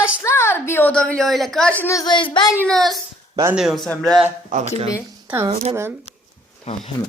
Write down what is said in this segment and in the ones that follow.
arkadaşlar bir oda video ile karşınızdayız. Ben Yunus. Ben de Yunus Emre. Al bakalım. Gibi. Tamam hemen. Tamam hemen.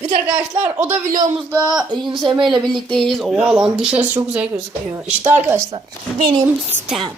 Evet arkadaşlar oda videomuzda Yunus Emre ile birlikteyiz. O alan dışarısı çok güzel gözüküyor. İşte arkadaşlar benim sitem.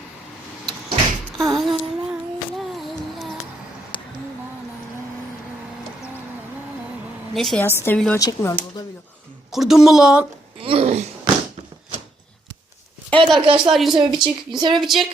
Neyse ya site video çekmiyorum oda video. Kurdun mu lan? Evet arkadaşlar Yunus Emre bir çık. Yunus Emre bir çık.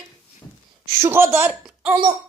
Şu kadar. Anam.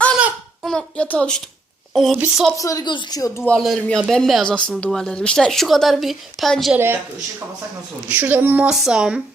Anam. Anam yatağa düştüm. Oh bir sapsarı gözüküyor duvarlarım ya. Bembeyaz aslında duvarlarım. İşte şu kadar bir pencere. dakika ışığı kapatsak nasıl olur? Şurada bir masam.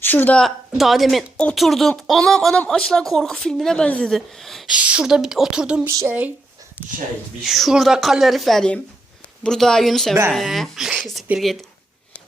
Şurada daha demin oturdum. Anam anam açılan korku filmine benzedi. Şurada bir oturduğum bir şey. Şey bir şey. Şurada kaloriferim. Burada Yunus Emre. Siktir git.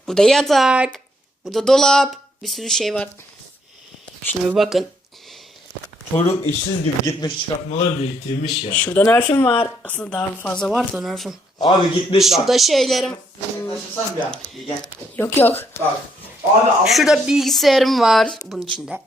Burada yatak. Burada dolap. Bir sürü şey var. Şuna bir bakın. Çocuk işsiz gibi gitmiş çıkartmaları biriktirmiş ya. Şurada nerfim var. Aslında daha fazla var da nerfim. Abi gitmiş. Şurada şeylerim. Taşısan bir. Gel. Yok yok. Bak. Abi ama Şurada bilgisayarım var bunun içinde.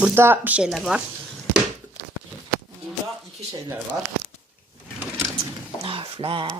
Burada bir şeyler var. burada iki şeyler var. Nerfler.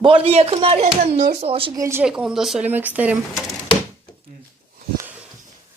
Bu arada yakınlarda zaten Nerf Savaşı gelecek. Onu da söylemek isterim.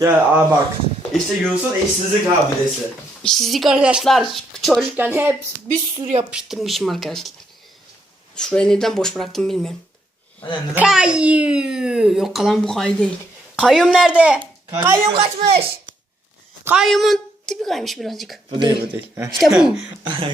Ya abi bak. İşte Yunus'un işsizlik abidesi. İşsizlik arkadaşlar. Çocukken hep bir sürü yapıştırmışım arkadaşlar. Şurayı neden boş bıraktım bilmiyorum. Neden? Kayyum. Yok kalan bu kay değil. Kayyum nerede? Kayyum Kayyum kaçmış. Kayyumun tipi kaymış birazcık. Bu değil bu değil. İşte bu.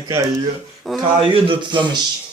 Kayıyor. Kayıyor dutlamış.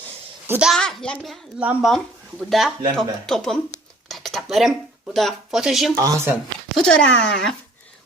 Bu da lamba, lambam. Bu da top, topum. Bu da kitaplarım. Bu da fotoğrafım. Aha sen. Fotoğraf.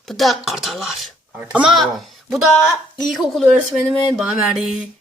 Bu da kartallar. Arkasında Ama var. bu da ilkokul öğretmenimin bana verdiği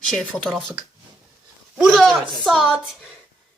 şey fotoğraflık. Burada çerçeve. saat.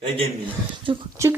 Ve gemi. Çık çık.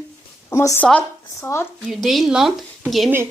Ama saat saat değil lan gemi.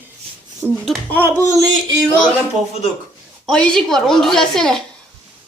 Dur abili eyvah. Orada pofuduk. Ayıcık var onu düzelsene.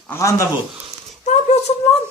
Aha da bu. Ne yapıyorsun lan?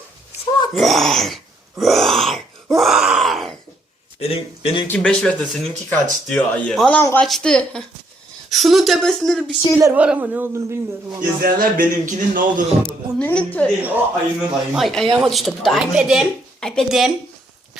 Benim benimki 5 metre seninki kaç diyor ayı. Anam kaçtı. Şunun tepesinde de bir şeyler var ama ne olduğunu bilmiyorum ama. İzleyenler benimkinin ne olduğunu anladı. O nenin Benimki te- değil o ayının ayının. Ay ayağıma düştü. Bu da iPad'im. iPad'im.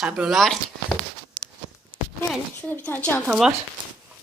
Kablolar. Yani şurada bir tane çanta var.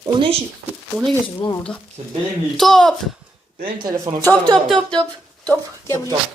O ne şey? O ne gözüküyor lan orada? Benim. Top. Benim telefonum. Top top top top. Top. Gel Top, buraya. top.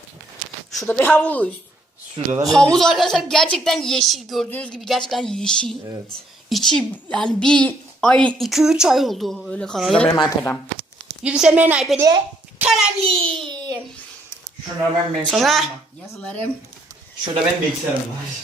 Şurada bir havuz. Şurada da benim Havuz ilk. arkadaşlar gerçekten yeşil. Gördüğünüz gibi gerçekten yeşil. Evet. İçi yani bir ay 2-3 ay oldu öyle Şurada kalalı. benim iPad'im. Yunus Emre'nin iPad'i. Kalemli. Şurada benim benim Sonra var. yazılarım. Şurada benim bilgisayarım var.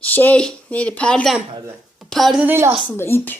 Şey neydi perdem. Nerede? Bu perde değil aslında ip.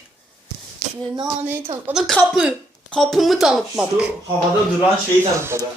Şimdi ne neyi tanıtmadı? Kapı. Kapımı tanıtmadık. Şu havada duran şeyi tanıtladım.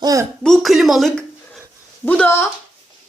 He, bu klimalık. Bu da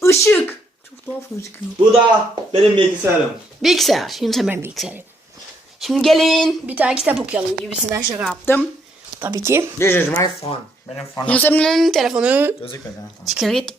ışık. Çok tuhaf gözüküyor. Bu da benim bilgisayarım. Bilgisayar. Yunus Emre'nin bilgisayarı. Şimdi gelin bir tane kitap okuyalım gibisinden şaka yaptım. Tabii ki. This is my phone. Benim fonum. Yunus Emre'nin telefonu. Gözükmüyor ya. Çıkar git.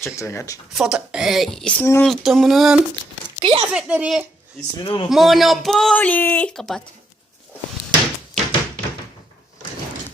Çıktı geç. Foto e, ismini unuttum bunun. Kıyafetleri. İsmini unuttum. Monopoly. Kapat.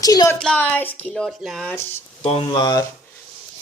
Kilotlar, kilotlar. Donlar.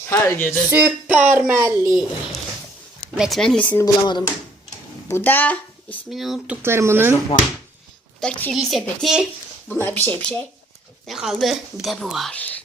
Her gece. Süpermenli. Batmanlisini bulamadım. Bu da ismini unuttuklarımın. Eşofman. Bu da kirli sepeti. Bunlar bir şey bir şey. Ne kaldı? Bir de bu var.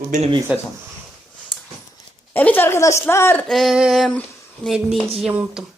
Bu benim bilgisayarım. Evet arkadaşlar. eee ne diyeceğimi unuttum.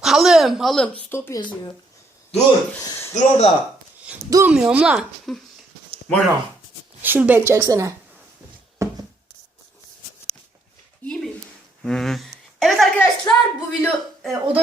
Halım halım. Stop yazıyor. Dur. Dur orada. Durmuyorum lan. Bana. Şunu bekleyeceksene. İyi miyim? Evet arkadaşlar bu video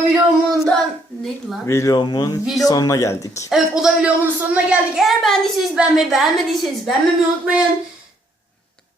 videomundan neydi lan? Videomun Vlog- sonuna geldik. Evet oda videomunun sonuna geldik. Eğer beğendiyseniz beğenmeyi, beğenmediyseniz beğenmeyi unutmayın.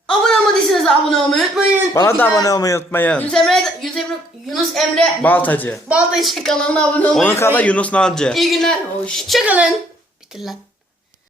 Abone olmadıysanız da abone olmayı unutmayın. Bana da abone olmayı unutmayın. Yunus Emre, Yunus Emre, Yunus Emre Baltacı. Baltacı kanalına abone olmayı Onun unutmayın. Yunus Nalcı. İyi günler. Hoşçakalın. Bitir lan.